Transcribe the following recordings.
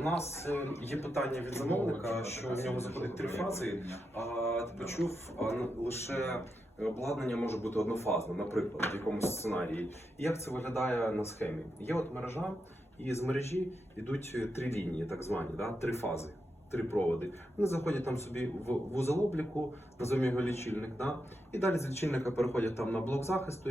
у нас е, є питання від замовника, що в нього заходить три фази, а ти почув ну, лише обладнання може бути однофазне, наприклад, в якомусь сценарії. І як це виглядає на схемі? Є от мережа, і з мережі йдуть е, три лінії, так звані, да? три фази. Три проводи. Вони заходять там собі в вузол обліку, називаємо його лічильник, да? і далі з лічильника переходять там на блок захисту,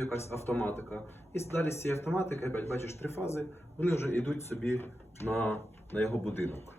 якась автоматика. І далі з цієї автоматики, опять бачиш три фази, вони вже йдуть собі на, на його будинок.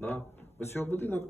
Да? Ось його будинок.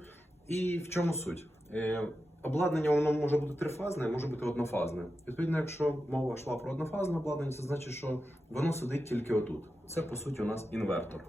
І в чому суть? Е, обладнання воно може бути трифазне, може бути однофазне. Відповідно, якщо мова йшла про однофазне обладнання, це значить, що воно сидить тільки отут. Це по суті у нас інвертор.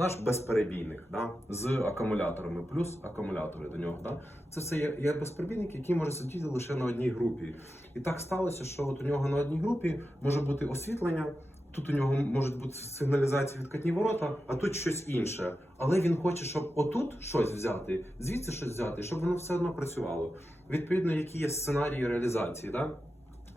Наш безперебійник да? з акумуляторами, плюс акумулятори до нього. Да? Це все є, є безперебійник, який може сидіти лише на одній групі. І так сталося, що от у нього на одній групі може бути освітлення. Тут у нього можуть бути сигналізації відкатні ворота, а тут щось інше. Але він хоче, щоб отут щось взяти, звідси щось взяти, щоб воно все одно працювало. Відповідно, які є сценарії реалізації. Да?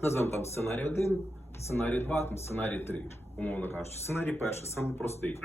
Назвемо там сценарій 1, сценарій 2, там сценарій 3, умовно кажучи. Сценарій перший, самий простий.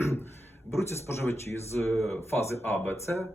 Беруться споживачі з фази А, Б, С, е,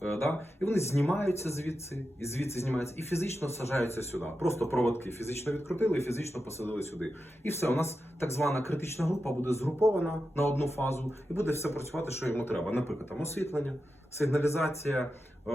да? і вони знімаються звідси, і звідси знімаються, і фізично саджаються сюди. Просто проводки фізично відкрутили і фізично посадили сюди. І все, у нас так звана критична група буде згрупована на одну фазу і буде все працювати, що йому треба. Наприклад, там освітлення, сигналізація, е,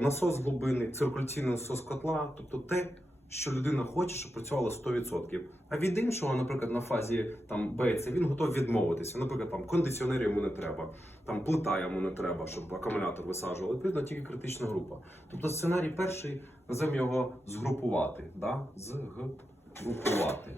насос глибини, циркуляційний насос котла, тобто те, що людина хоче, щоб працювало 100%. А від іншого, наприклад, на фазі там Б, це він готов відмовитися. Наприклад, там кондиціонер йому не треба, там плита йому не треба, щоб акумулятор висаджували. Відповідно, тільки критична група. Тобто сценарій перший, називаємо його згрупувати. Да? Згрупувати.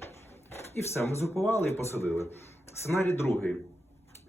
І все, ми згрупували і посадили. Сценарій другий.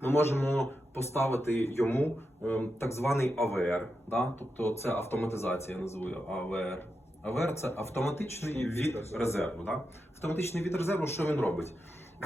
Ми можемо поставити йому ем, так званий АВР, да? тобто це автоматизація, я його АВР. АВР це автоматичний від резерву. Да? Автоматичний від резерву, що він робить?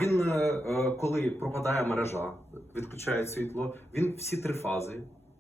Він, е, е, коли пропадає мережа, відключає світло, він всі три фази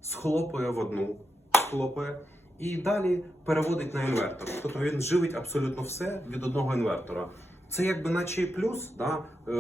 схлопує в одну, схлопує, і далі переводить на інвертор. Тобто він живить абсолютно все від одного інвертора. Це якби наче і плюс, да? е,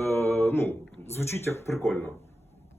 ну, звучить як прикольно.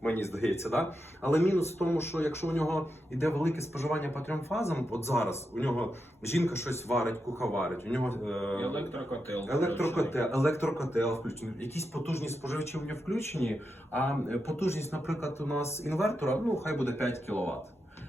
Мені здається, да? але мінус в тому, що якщо у нього йде велике споживання по трьом фазам, от зараз у нього жінка щось варить, куха варить, у нього е, Електрокотел. Електрокотел, електрокотел включений, якісь потужні споживачі в нього включені, а е, потужність, наприклад, у нас інвертора, ну хай буде 5 кВт.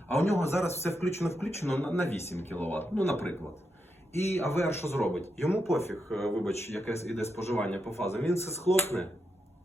А у нього зараз все включено включено на, на 8 кВт, ну наприклад. І АВР що зробить? Йому пофіг, е, вибач, яке іде споживання по фазам. Він все схлопне,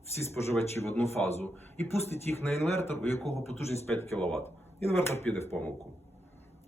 всі споживачі в одну фазу, і пустить їх на інвертор, у якого потужність 5 кВт. Інвертор піде в помилку.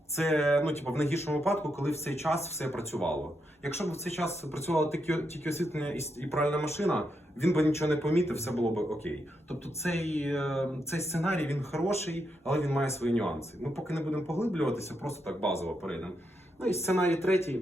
Це ну, типу, в найгіршому випадку, коли в цей час все працювало. Якщо б в цей час працювало тільки, тільки освітлення і, і пральна машина, він би нічого не помітив, все було б окей. Тобто цей, е, цей сценарій він хороший, але він має свої нюанси. Ми поки не будемо поглиблюватися, просто так базово перейдемо. Ну і сценарій третій.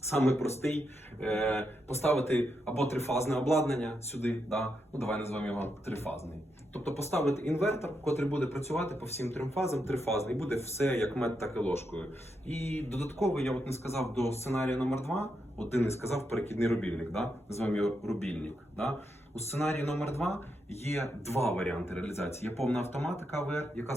Самий простий е, поставити або трифазне обладнання сюди, да? ну давай назвемо його трифазний. Тобто поставити інвертор, котрий буде працювати по всім трьом фазам, трифазний, буде все як мед, так і ложкою. І додатково я от не сказав до сценарію номер 2 один не сказав перекидний рубільник, да? назвемо його рубільник. Да? У сценарії номер 2 є два варіанти реалізації. Є повна автоматика АВР, яка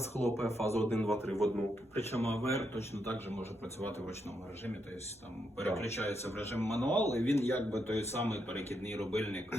схлопує фазу 1, 2, 3 в одну. Причому АВР точно так же може працювати в ручному режимі, тобто там переключається в режим мануал, і він якби той самий перекидний рубильник,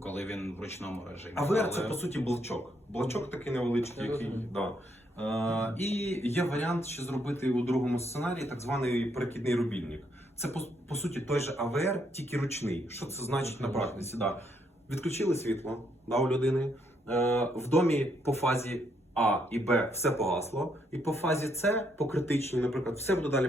коли він в ручному режимі. АВР це по суті блочок. Блочок такий невеличкий, який. Да. Е, і є варіант ще зробити у другому сценарії так званий перекидний рубільник. Це по, по суті той же АВР, тільки ручний. Що це значить на практиці? Да. Відключили світло да, у людини. Е, в домі по фазі А і Б все погасло, і по фазі С, по критичній, наприклад, все буде далі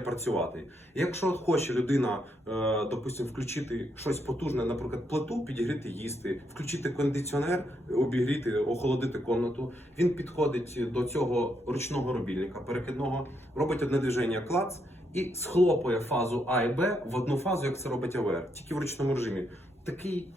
працювати. Якщо хоче людина, е, допустимо, включити щось потужне, наприклад, плиту, підігріти їсти, включити кондиціонер, обігріти, охолодити комнату, він підходить до цього ручного рубільника перекидного, робить одне движення клац і схлопує фазу А і Б в одну фазу, як це робить АВР, тільки в ручному режимі. Такий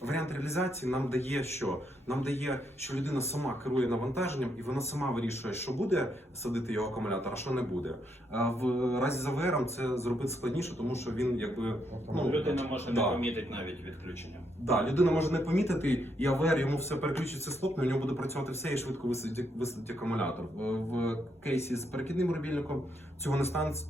варіант реалізації нам дає що? Нам дає, що людина сама керує навантаженням і вона сама вирішує, що буде садити його акумулятор, а що не буде. А в разі з АВР це зробити складніше, тому що він якби ну, Людина може да. не помітити навіть відключення. Да, людина може не помітити, і АВР йому все переключиться стопне, у нього буде працювати все і швидко висадить, висадить акумулятор. В, в кейсі з перекидним рубільником цього не станеться,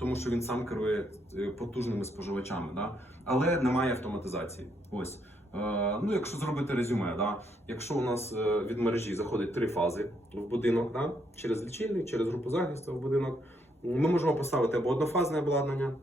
тому що він сам керує е, потужними споживачами, да? але немає автоматизації. Ось. Е, ну, якщо зробити резюме, да? якщо у нас е, від мережі заходить три фази в будинок, да? через лічильник, через групу захисту в будинок, ми можемо поставити або однофазне обладнання,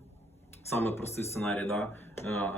саме простий сценарій, да?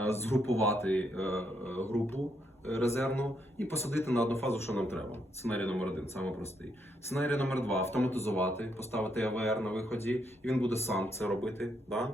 е, згрупувати групу резервну і посадити на одну фазу, що нам треба. Сценарій номер один, саме простий. Сценарій номер два автоматизувати, поставити АВР на виході, і він буде сам це робити. Да?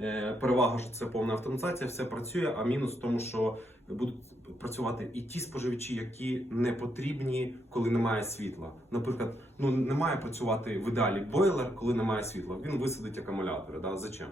Е, Перевага, що це повна автоматизація, все працює, а мінус в тому, що будуть працювати і ті споживачі, які не потрібні, коли немає світла. Наприклад, ну не має працювати в ідеалі бойлер, коли немає світла. Він висадить акумулятори. Да? Зачем?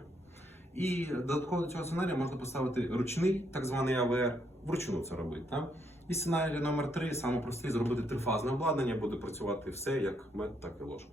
І додатково до цього сценарія можна поставити ручний, так званий АВР, вручну це робити. Так? І сценарій номер три, саме простий, зробити трифазне обладнання, буде працювати все як мед, так і ложка.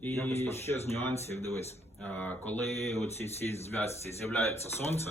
І ще з нюансів, дивись, е, коли оці всі зв'язці з'являється сонце,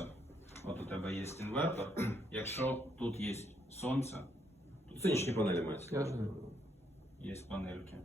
от у тебе є інвертор, якщо тут є сонце, Сонячні панелі мають. є панельки,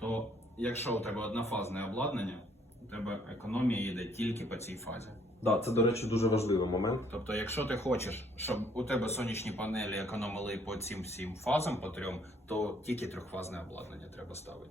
то якщо у тебе однофазне обладнання, у тебе економія йде тільки по цій фазі. Да, це, до речі, дуже важливий момент. Тобто, якщо ти хочеш, щоб у тебе сонячні панелі економили по цим всім фазам, по трьом, то тільки трьохфазне обладнання треба ставити.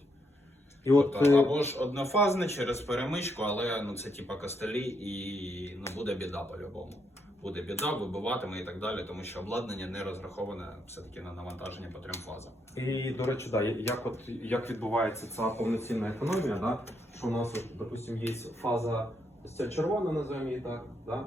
І от Тобто, е, або ж однофазне через перемичку, але ну це типа костелі і ну буде біда по-любому. Буде біда, вибиватиме і так далі, тому що обладнання не розраховане все-таки на навантаження по трьом фазам. І, до речі, да, як, от, як відбувається ця повноцінна економія, да? що у нас, от, допустим, є фаза ось ця червона, називаємо її так, да?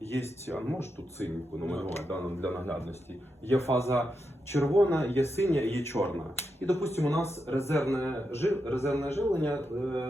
Є, а можеш тут синеньку намалювати да, ну, для наглядності. Є фаза червона, є синя, і є чорна. І, допустимо, у нас резервне, жив, резервне живлення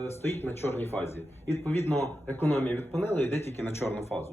е, стоїть на чорній фазі. І, відповідно, економія від панелей йде тільки на чорну фазу.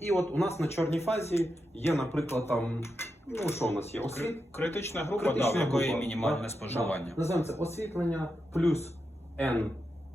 І от у нас на чорній фазі є, наприклад, там, ну що у нас є? Освіт, Критична група, Критична да, в якої група, мінімальне да, споживання. Да. Називаємо це освітлення плюс N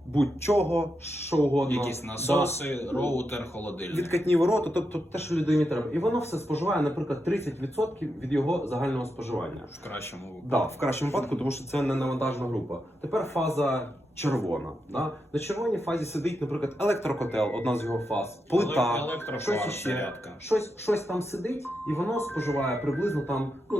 будь-чого, що угодно. Якісь насоси, роутер, холодильник. Відкатні ворота, тобто те, що людині треба. І воно все споживає, наприклад, 30% від його загального споживання. В кращому випадку. Да, в кращому випадку, тому що це не навантажна група. Тепер фаза червона. Да? На червоній фазі сидить, наприклад, електрокотел, одна з його фаз, плита, щось зарядка. Щось, щось там сидить, і воно споживає приблизно там, ну,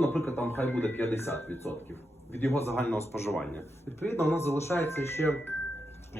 наприклад, там хай буде 50% від його загального споживання. Відповідно, у нас залишається ще.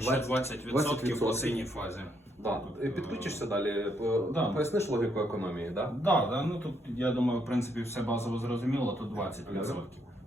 Ще 20%, 20% по синій фазі. Да, Е, підключишся далі, Да. поясниш логіку економії, да? Да, да, ну тут я думаю, в принципі, все базово зрозуміло, тут 20%.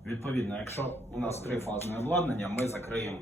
Відповідно, якщо у нас трифазне обладнання, ми закриємо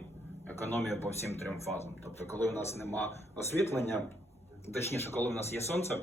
економію по всім трьом фазам. Тобто, коли у нас нема освітлення, точніше, коли у нас є сонце,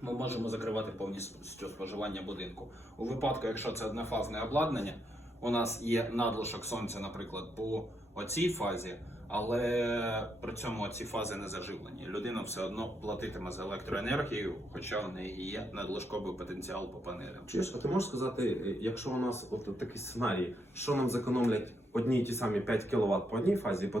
ми можемо закривати повністю споживання будинку. У випадку, якщо це однофазне обладнання, у нас є надлишок сонця, наприклад, по оцій фазі, але при цьому ці фази не заживлені. Людина все одно платитиме за електроенергію, хоча у неї є надлишковий потенціал по панелям. Чуєш, а ти можеш сказати, якщо у нас от такий сценарій, що нам зекономлять одні й ті самі 5 кВт по одній фазі і по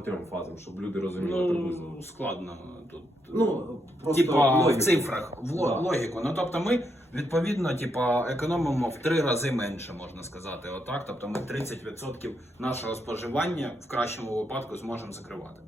трьом фазам, щоб люди розуміли приблизно? Ну, складно тут. Ну, просто Типа в логіку. цифрах, в ло- Да. логіку. Ну тобто ми відповідно, типа, економимо в три рази менше, можна сказати. Отак. Тобто ми 30% нашого споживання в кращому випадку зможемо закривати.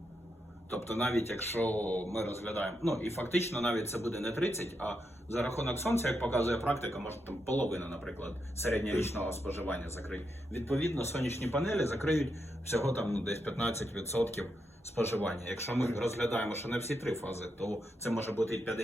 Тобто, навіть якщо ми розглядаємо, ну і фактично навіть це буде не 30, а за рахунок сонця, як показує практика, може там половина, наприклад, середньорічного споживання закрити. Відповідно, сонячні панелі закриють всього там ну, десь 15% споживання. Якщо ми розглядаємо, що не всі три фази, то це може бути і 50%,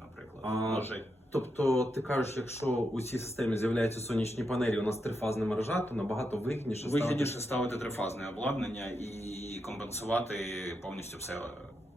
наприклад. А, Може Тобто, ти кажеш, якщо у цій системі з'являються сонячні панелі, у нас трифазна мережа, то набагато вигідніше вигідніше ставити трифазне обладнання і компенсувати повністю все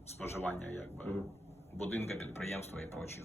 споживання, якби Мгм. будинка, підприємства і прочих,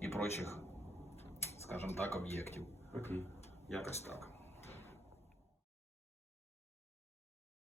і прочих, скажімо так, об'єктів. Окей. Якось так.